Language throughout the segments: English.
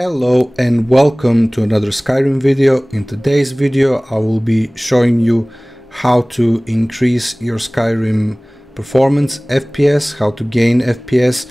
Hello and welcome to another Skyrim video. In today's video I will be showing you how to increase your Skyrim performance FPS, how to gain FPS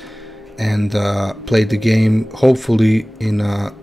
and uh, play the game hopefully in a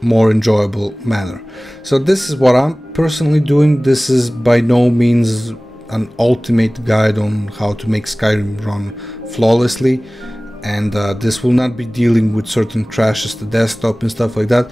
more enjoyable manner. So this is what I'm personally doing. This is by no means an ultimate guide on how to make Skyrim run flawlessly and uh, this will not be dealing with certain crashes to desktop and stuff like that.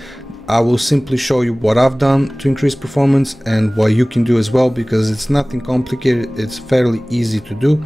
I will simply show you what I've done to increase performance and what you can do as well because it's nothing complicated, it's fairly easy to do.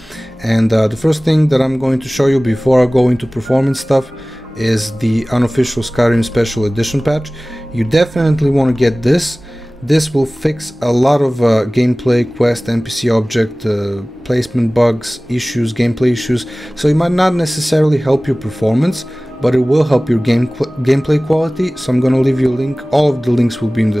And uh, the first thing that I'm going to show you before I go into performance stuff is the unofficial Skyrim Special Edition patch. You definitely want to get this this will fix a lot of uh, gameplay, quest, NPC object, uh, placement bugs, issues, gameplay issues. So it might not necessarily help your performance, but it will help your game qu gameplay quality. So I'm gonna leave you a link. All of the links will be in the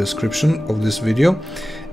description of this video.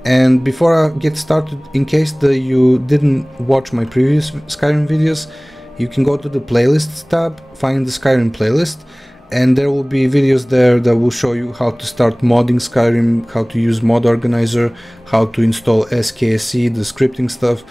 And before I get started, in case that you didn't watch my previous Skyrim videos, you can go to the playlists tab, find the Skyrim playlist, and there will be videos there that will show you how to start modding Skyrim, how to use mod organizer, how to install SKSE, the scripting stuff,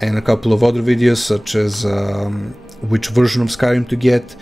and a couple of other videos such as um, which version of Skyrim to get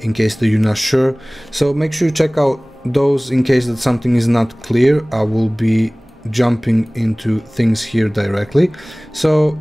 in case that you're not sure. So make sure you check out those in case that something is not clear. I will be jumping into things here directly. So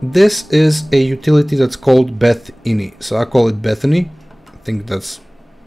this is a utility that's called Beth-Ini. So I call it Bethany. I think that's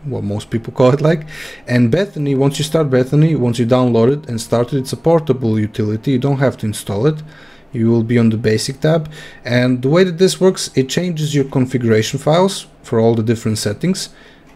what most people call it like. And Bethany, once you start Bethany, once you download it and start it, it's a portable utility. You don't have to install it. You will be on the basic tab. And the way that this works, it changes your configuration files for all the different settings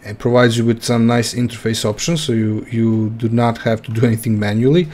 and provides you with some nice interface options so you, you do not have to do anything manually.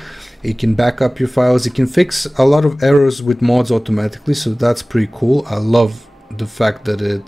It can back up your files. It can fix a lot of errors with mods automatically, so that's pretty cool. I love the fact that it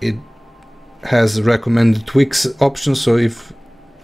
it has recommended tweaks options so if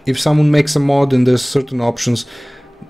if someone makes a mod and there's certain options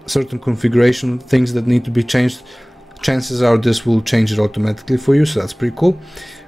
certain configuration things that need to be changed chances are this will change it automatically for you so that's pretty cool.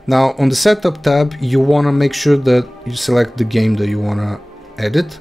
Now on the setup tab you want to make sure that you select the game that you want to edit.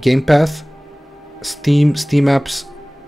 Game path steam steam apps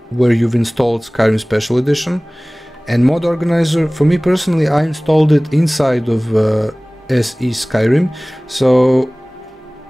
where you've installed skyrim special edition. And mod organizer for me personally i installed it inside of uh, SE Skyrim. So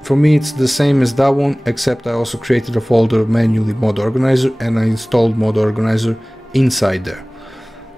for me it's the same as that one except I also created a folder manually mod organizer and I installed mod organizer inside there.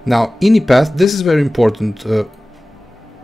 Now path. this is very important. Uh,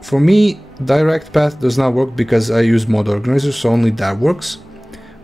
for me direct path does not work because I use mod organizer so only that works.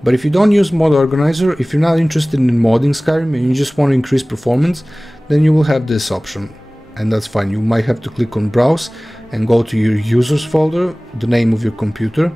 But if you don't use mod organizer, if you're not interested in modding Skyrim and you just want to increase performance, then you will have this option and that's fine. You might have to click on browse and go to your users folder, the name of your computer,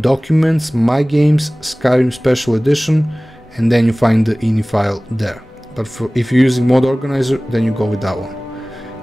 documents, my games, Skyrim special edition, and then you find the ini file there. But for, if you're using mod organizer, then you go with that one.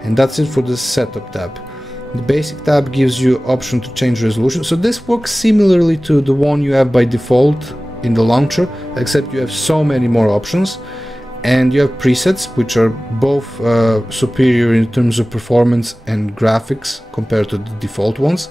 And that's it for the setup tab. The basic tab gives you option to change resolution. So this works similarly to the one you have by default in the launcher, except you have so many more options and you have presets which are both uh, superior in terms of performance and graphics compared to the default ones.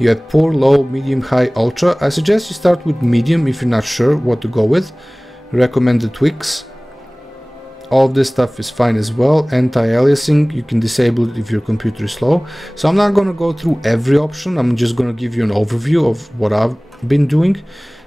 You have poor, low, medium, high, ultra. I suggest you start with medium if you're not sure what to go with. Recommended tweaks. All this stuff is fine as well. Anti-aliasing, you can disable it if your computer is slow. So I'm not going to go through every option. I'm just going to give you an overview of what I've been doing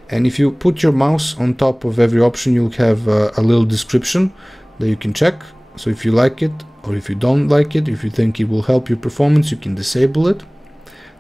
and if you put your mouse on top of every option you'll have uh, a little description that you can check. So if you like it or if you don't like it if you think it will help your performance you can disable it.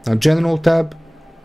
Now general tab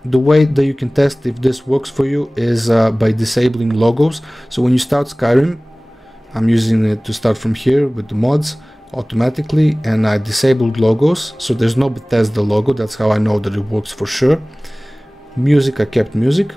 the way that you can test if this works for you is uh, by disabling logos. So when you start Skyrim I'm using it to start from here with the mods automatically and I disabled logos. So there's no Bethesda logo. That's how I know that it works for sure. Music I kept music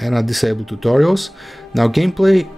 and I disable tutorials. Now gameplay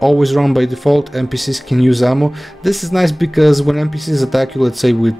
always run by default, NPCs can use ammo. This is nice because when NPCs attack you, let's say with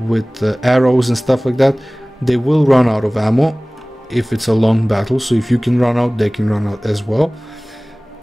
with uh, arrows and stuff like that, they will run out of ammo if it's a long battle. So if you can run out, they can run out as well.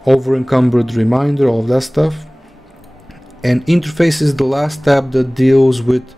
Over encumbered reminder, all that stuff. And interface is the last tab that deals with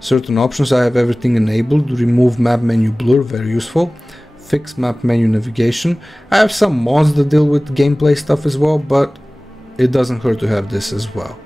certain options. I have everything enabled. Remove map menu blur, very useful fix map menu navigation. I have some mods that deal with gameplay stuff as well, but it doesn't hurt to have this as well.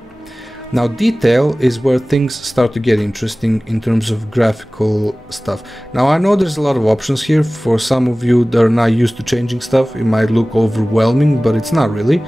Now detail is where things start to get interesting in terms of graphical stuff. Now I know there's a lot of options here. For some of you that are not used to changing stuff, it might look overwhelming, but it's not really.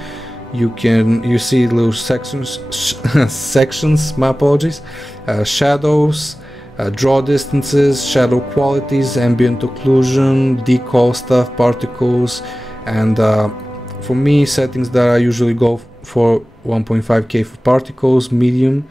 You can you see little sections sections. My apologies. Uh, shadows, uh, draw distances, shadow qualities, ambient occlusion, decal stuff, particles, and uh, for me settings that I usually go for 1.5k for particles, medium,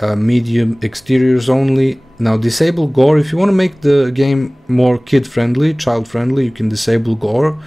uh, medium exteriors only. Now disable gore, if you want to make the game more kid friendly, child friendly, you can disable gore.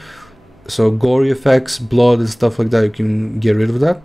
So gory effects, blood and stuff like that, you can get rid of that.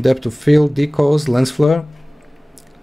Depth of field, decals, lens flare.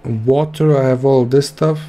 Water, I have all this stuff.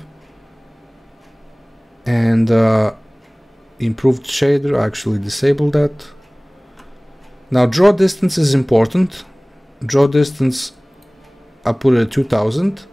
And uh, improved shader, I actually disabled that. Now draw distance is important. Draw distance I put it at 2000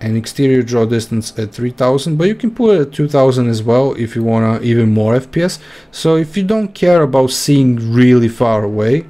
and exterior draw distance at 3000 but you can put it at 2000 as well if you want to even more FPS so if you don't care about seeing really far away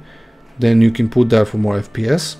then you can put that for more FPS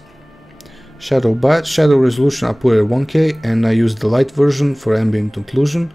shadow bat shadow resolution I put at 1k and I use the light version for ambient occlusion.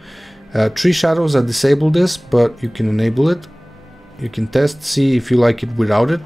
Uh, tree shadows I disable this but you can enable it. You can test see if you like it without it.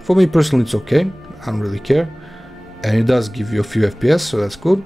For me personally it's okay. I don't really care. And it does give you a few FPS so that's good.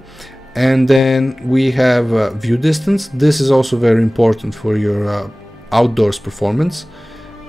And then we have uh, view distance. This is also very important for your uh, outdoors performance.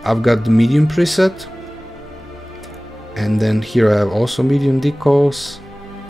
I've got the medium preset and then here I have also medium decals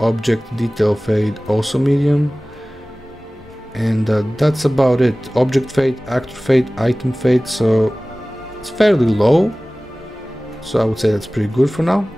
object detail fade also medium. And uh, that's about it. Object fade actor fade item fade so it's fairly low. So I would say that's pretty good for now.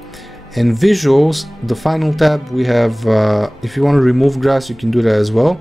And visuals the final tab we have uh, if you want to remove grass you can do that as well.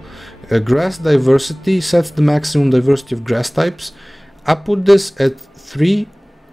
Uh, grass diversity sets the maximum diversity of grass types. I put this at 3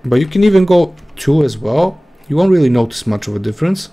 but you can even go 2 as well you won't really notice much of a difference.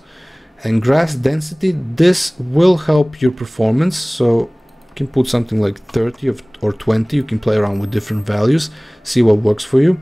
And grass density this will help your performance. So you can put something like 30 or 20 you can play around with different values see what works for you.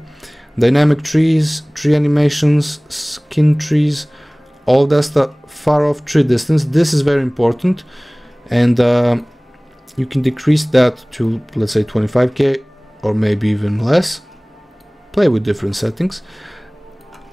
Dynamic trees tree animations skin trees all that stuff far off tree distance. This is very important. And uh, you can decrease that to let's say 25k or maybe even less. Play with different settings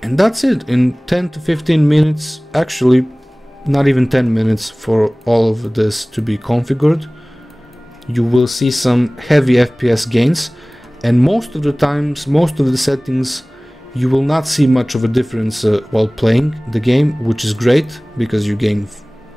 and that's it in 10 to 15 minutes actually not even 10 minutes for all of this to be configured you will see some heavy FPS gains and most of the times most of the settings you will not see much of a difference uh, while playing the game, which is great because you gain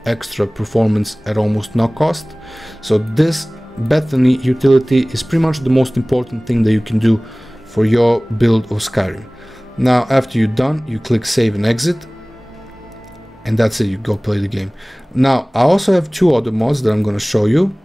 extra performance at almost no cost. So this Bethany utility is pretty much the most important thing that you can do for your build of Skyrim. Now after you're done, you click save and exit and that's it, you go play the game. Now I also have two other mods that I'm going to show you.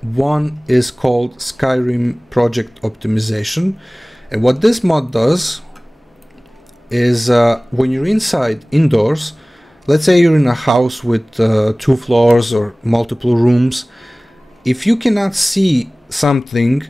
One is called Skyrim Project Optimization and what this mod does is uh, when you're inside indoors, let's say you're in a house with uh, two floors or multiple rooms, if you cannot see something,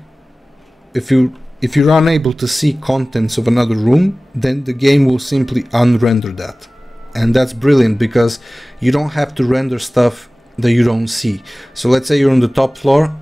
if you if you're unable to see contents of another room, then the game will simply unrender that. And that's brilliant because you don't have to render stuff that you don't see. So let's say you're on the top floor,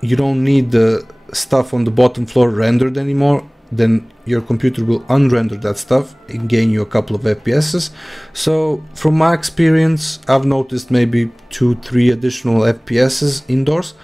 you don't need the stuff on the bottom floor rendered anymore then your computer will unrender that stuff and gain you a couple of FPSs. So from my experience, I've noticed maybe two, three additional FPSs indoors.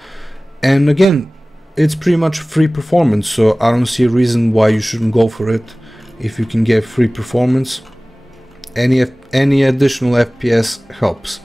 And again, it's pretty much free performance, so I don't see a reason why you shouldn't go for it if you can get free performance. Any any additional FPS helps.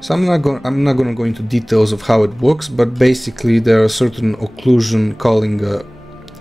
So I'm not going I'm not going to go into details of how it works, but basically there are certain occlusion culling uh,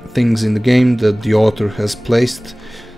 things in the game that the author has placed.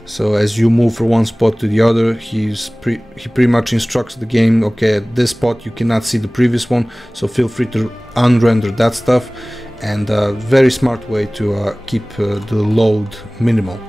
So as you move from one spot to the other, he's pre he pretty much instructs the game, okay, at this spot you cannot see the previous one, so feel free to unrender that stuff. And a very smart way to uh, keep uh, the load minimal.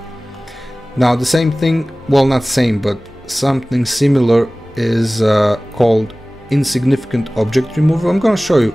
Now the same thing, well not same, but something similar is uh, called insignificant object removal. I'm going to show you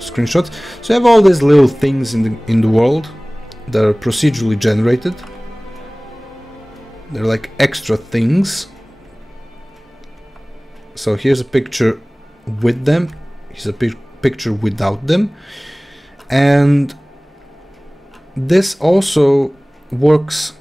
screenshots. So you have all these little things in the in the world that are procedurally generated. They're like extra things. So here's a picture with them. Here's a pic picture without them. And this also works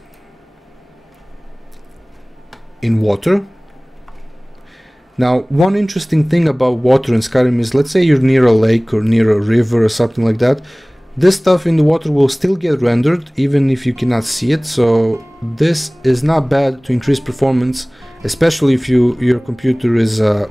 in water. Now, one interesting thing about water in Skyrim is, let's say you're near a lake or near a river or something like that, this stuff in the water will still get rendered even if you cannot see it, so this is not bad to increase performance, especially if you your computer is uh,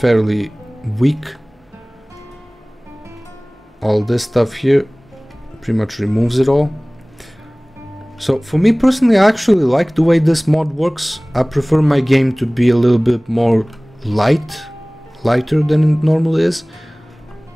fairly weak. All this stuff here pretty much removes it all. So for me personally, I actually like the way this mod works. I prefer my game to be a little bit more light, lighter than it normally is.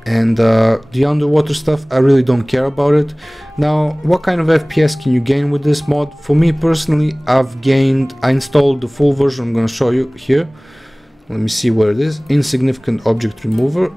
And uh, the underwater stuff, I really don't care about it. Now, what kind of FPS can you gain with this mod? For me personally, I've gained, I installed the full version, I'm gonna show you here. Let me see where it is. Insignificant Object Remover.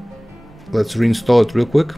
Let's reinstall it real quick.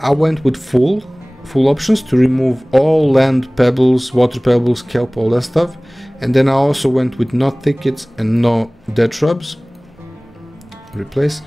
I went with full full options to remove all land pebbles, water pebbles, kelp, all that stuff. And then I also went with no thickets and no dead shrubs. Replace.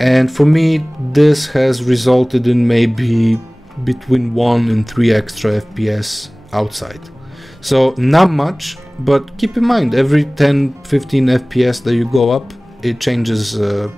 And for me, this has resulted in maybe between 1 and 3 extra FPS outside. So not much, but keep in mind, every 10-15 FPS that you go up, it changes, uh,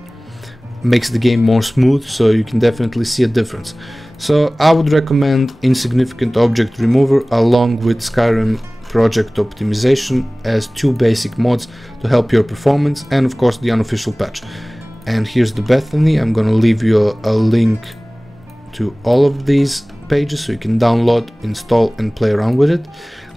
makes the game more smooth, so you can definitely see a difference. So I would recommend Insignificant Object Remover along with Skyrim Project Optimization as two basic mods to help your performance and of course the unofficial patch. And here's the Bethany, I'm gonna leave you a, a link to all of these pages so you can download, install and play around with it.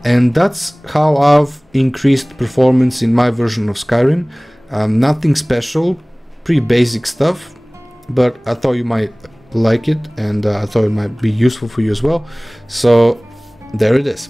And that's how I've increased performance in my version of Skyrim. Um, nothing special, pretty basic stuff, but I thought you might like it and uh, I thought it might be useful for you as well. So there it is.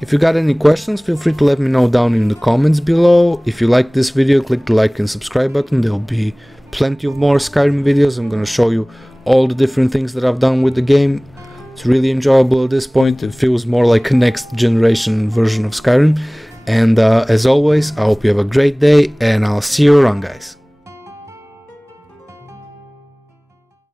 If you got any questions, feel free to let me know down in the comments below. If you like this video, click the like and subscribe button. There'll be plenty of more Skyrim videos. I'm gonna show you all the different things that I've done with the game. It's really enjoyable at this point. It feels more like a next generation version of Skyrim. And uh, as always, I hope you have a great day and I'll see you around guys.